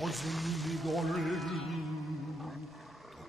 風に乱れる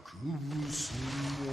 特武士も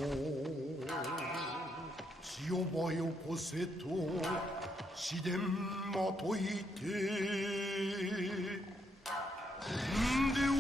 千代ばよこせと紫電まといて。んで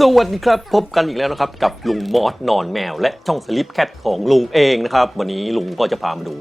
สวัสดีครับ พบกันอีกแล้วนะครับ กับลุงมอสนอนแมว และช่องสลิปแคทของลุงเองนะครับ วันนี้ลุงก็จะพามาดู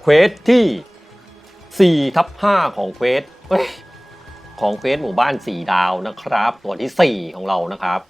เควสที่4ทับ5ของเควสของเควสหมู่บ้าน 4 ดาวนะครับ ตัวทีสี่4 ของเรานะครับ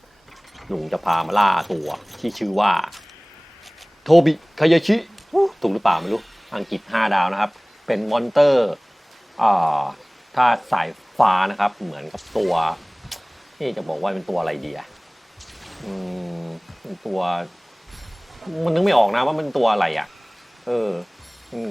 ลุงจะพามาล่าตัวที่ชื่อว่า โทบิคายาชิถูกหรือเปล่าไม่รู้ อังกฤษ 5 ดาวนะครับ เป็นมอนเตอร์อ่าถ้าสายฟ้านะครับ เหมือนกับตัว นี่จะบอกว่าเป็นตัวอะไรดีอะอืมเป็นตัว มันนึกไม่ออกนะว่ามันตัวอะไรอะเออ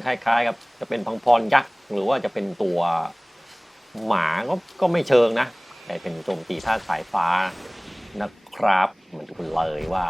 คล้ายๆกับจะเป็นพังพรยักษ์หรือว่าจะเป็นตัวหมาก็ก็ไม่เชิงนะแต่เป็นโจมตีท่าสายฟ้านะครับมันจะเป็นเลยว่า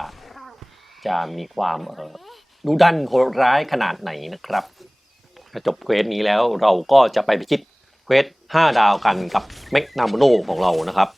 จะมีความเออดูดันโหดร้ายขนาดไหนนะครับจบเควสนี้แล้วเราก็จะไปพิชิตเควส5ดาวกันกับเมกนาโมโนของเรานะครับ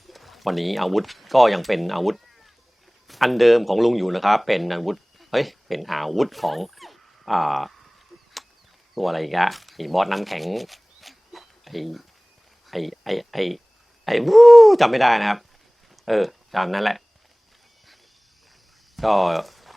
วันนี้อาวุธก็ยังเป็นอาวุธ อันเดิมของลุงอยู่นะครับ เป็นอาวุธเฮ้ยเป็นอาวุธของอ่าตัวอะไรกะไอ้บอสน้ำแข็งไอ้ไอ้ไอ้ไอ้ไอ้วู้จำไม่ได้นะครับ เออตามนั้นแหละ ก็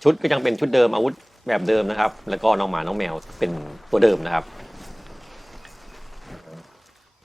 ชุดก็ยังเป็นชุดเดิมอาวุธแบบเดิมนะครับ แล้วก็น้องหมาน้องแมวเป็นตัวเดิมนะครับ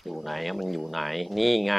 อยู่ไหนมันอยู่ไหน นี่ไง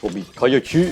โทบิคายาชิ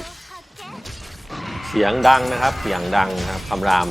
เสียงดังนะครับ เสียงดังนะครับคำราม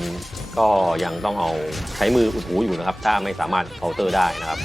ก็ยังต้องเอาใช้มืออุดหูอยู่นะครับ ถ้าไม่สามารถเคาน์เตอร์ได้นะครับ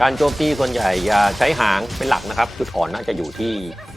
การโจมตีส่วนใหญ่ใช้หางเป็นหลักนะครับ จุดอ่อนน่าจะอยู่ที่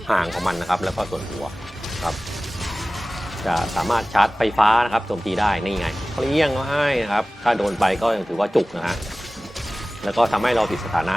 หางของมันนะครับ แล้วก็ส่วนหัวครับ จะสามารถชาร์จไฟฟ้านะครับโจมตีได้นี่ไงเปรี้ยงก็ให้นะครับ ถ้าโดนไปก็ยังถือว่าจุกนะฮะแล้วก็ทำให้เราติดสถานะ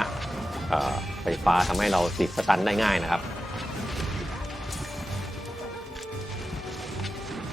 ไฟฟ้าทำให้เราติดสตันได้ง่ายนะครับ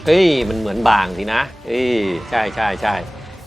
เอ้ยมันเหมือนบางสินะเอ้ยใช่ใช่ใช่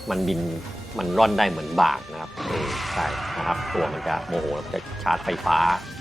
มันบินมันร่อนได้เหมือนบางนะครับเออใช่นะครับ ตัวมันจะโมโหแล้วจะชาร์จไฟฟ้า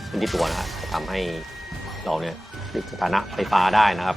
ขึ้นที่ตัวนะครับจะทำให้เราเนี่ยติดสถานะไฟฟ้าได้นะครับ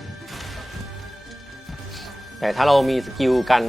แต่ถ้าเรามีสกิลกัน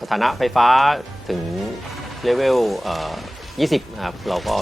สถานะไฟฟ้าถึงเลเวลเ20 นะครับ เราก็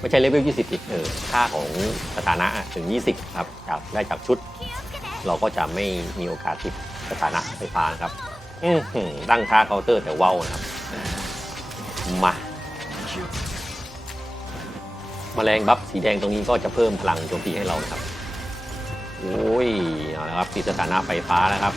ไม่ใช่เลเวล 20อีกเออค่าของสถานะถึง 20 ครับจากได้จากชุด เราก็จะไม่มีโอกาสติดสถานะไฟฟ้านะครับอือหือตั้งค่าเคาน์เตอร์แต่ว้าวนะครับ มาแมลงบัฟสีแดงตรงนี้ก็จะเพิ่มพลังโจมตีให้เรานะครับโอ้ยเอาละครับติดสถานะไฟฟ้าแล้วครับ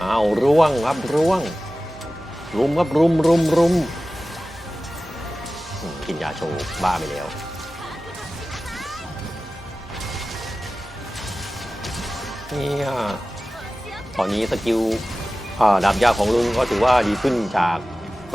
เอาร่วงครับร่วง รุมครับรุมรุมรุมกินยาโชว์บ้าไปแล้ว เนี่ยตอนนี้สกิลดาบยาของลุงก็ถือว่าดีขึ้นจาก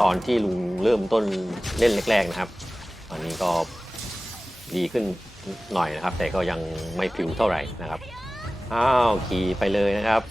ตอนที่ลุงเริ่มต้นเล่นแรกๆนะครับตอนนี้ก็ดีขึ้นหน่อยนะครับ แต่ก็ยังไม่ผิวเท่าไหร่นะครับอ้าวขี่ไปเลยนะครับ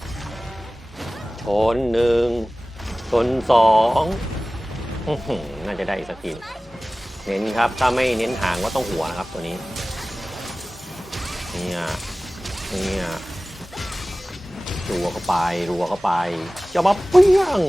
ชนหนึ่งชนสองน่าจะได้อีกสกิลเน้นครับ ถ้าไม่เน้นหางก็ต้องหัวนะครับตัวนี้ เนี่ยเนี่ย รัวเข้าไปรัวเข้าไปจะมาเปี้ยง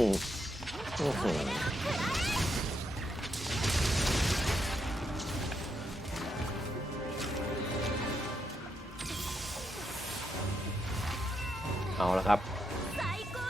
เอาละครับ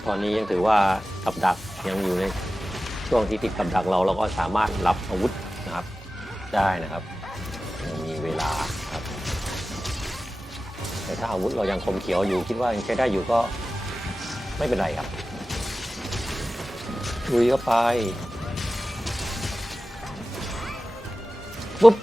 ตอนนี้ยังถือว่ากับดักยังอยู่ในช่วงที่ติดกับดักเราเราก็สามารถรับอาวุธนะครับได้นะครับ แต่ถ้าอาวุธเรายังคมเขียวอยู่คิดว่ายังใช้ได้อยู่ก็ไม่เป็นไรครับลุยเข้าไปปุ๊บ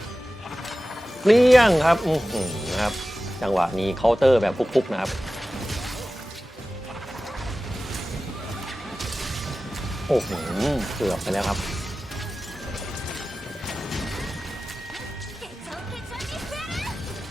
เปรี้ยงครับอือหือนะครับ จังหวะนี้เคาน์เตอร์แบบปุ๊บๆนะครับ โอ้โหเกือบไปแล้วครับ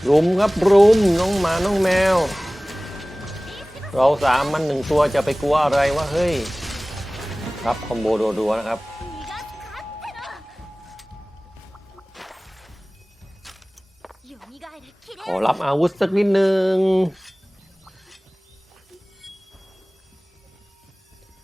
รุมครับรุมน้องหมาน้องแมว เราสามมันหนึ่งตัวจะไปกลัวอะไรวะเฮ้ย ครับคอมโบดัวๆนะครับขอรับอาวุธสักนิดนึง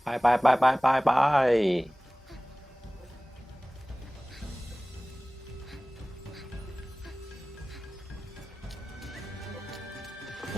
ไปไปไปไปไปไป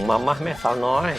มาม่าแม่สาวน้อย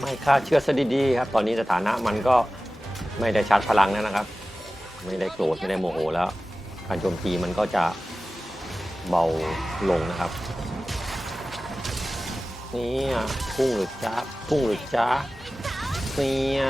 ไม่ค่าเชื่อซะดีๆครับ ตอนนี้สถานะมันก็ไม่ได้ชาร์จพลังแล้วนะครับ ไม่ได้โกรธไม่ได้โมโหแล้ว การโจมตีมันก็จะเบาลงนะครับ นี่พุ่งหรือจ้าพุ่งหรือจ้าเนี่ย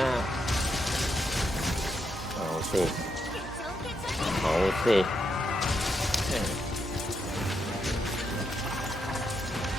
เอาสิเอาสิ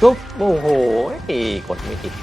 ปุ๊บโอ้โหกดไม่ติด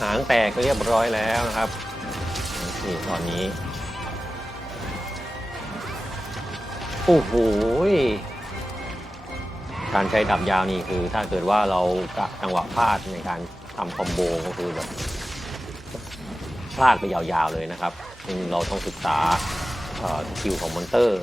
หางแตกเรียบร้อยแล้วนะครับนี่ตอนนี้ โอ้โหการใช้ดับยาวนี่คือ ถ้าเกิดว่าเราจังหวะพลาดในการทำคอมโบก็คือแบบพลาดไปยาวๆเลยนะครับเราต้องศึกษา สกิลของมอนเตอร์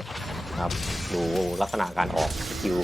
นะครับดูลักษณะการออกสกิล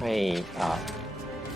ให้อ่อ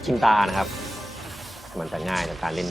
ชินตานะครับ มันจะง่ายในการเล่น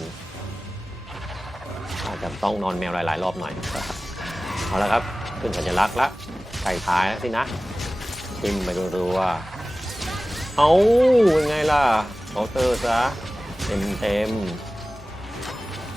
อาจจะต้องนอนแมวหลาย ๆ รอบหน่อยเอาละครับขึ้นสัญลักษณ์ละไก่ท้ายสินะทิมไปรัวๆเอาเป็นไงล่ะเคาน์เตอร์ซะเต็มเต็ม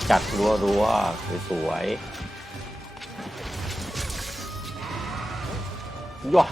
จัดรัวๆสวยๆ ย่อ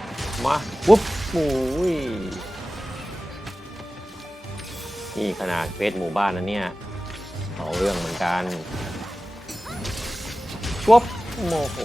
มาวุ๊บโอ้ยนี่ขนาดเฟสหมู่บ้านนะเนี่ยเอาเรื่องเหมือนกันชวบโมโห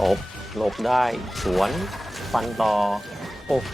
ตบหลบได้ สวนฟันต่อ โอ้โห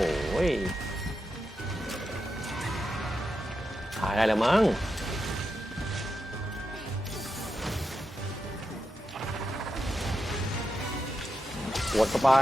ขายได้แล้วมั้ง ปวดเข้าไป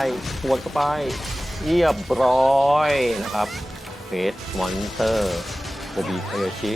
ปวดเข้าไปเรียบร้อยนะครับเฟสมอนเตอร์โบบีเทชิ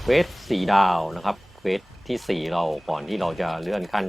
เควสสี่ดาวนะครับเควสที่ 4 เราก่อนที่เราจะเลื่อนขั้น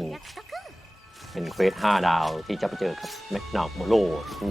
เป็นเควส5ดาวที่จะไปเจอกับแมกนาโมโล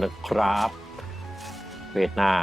นะครับเควสหน้า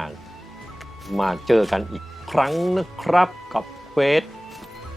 มาเจอกันอีกครั้งนะครับกับเควส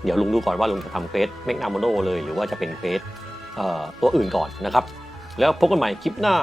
เดี๋ยวลุงดูก่อนว่าลุงจะทำเควสแมกนาโมโลเลย หรือว่าจะเป็นเควสตัวอื่นก่อนนะครับ แล้วพบกันใหม่คลิปหน้า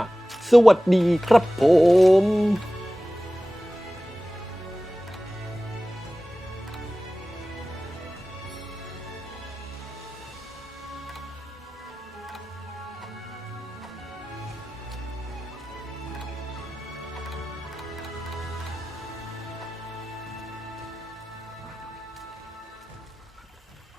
สวัสดีครับผม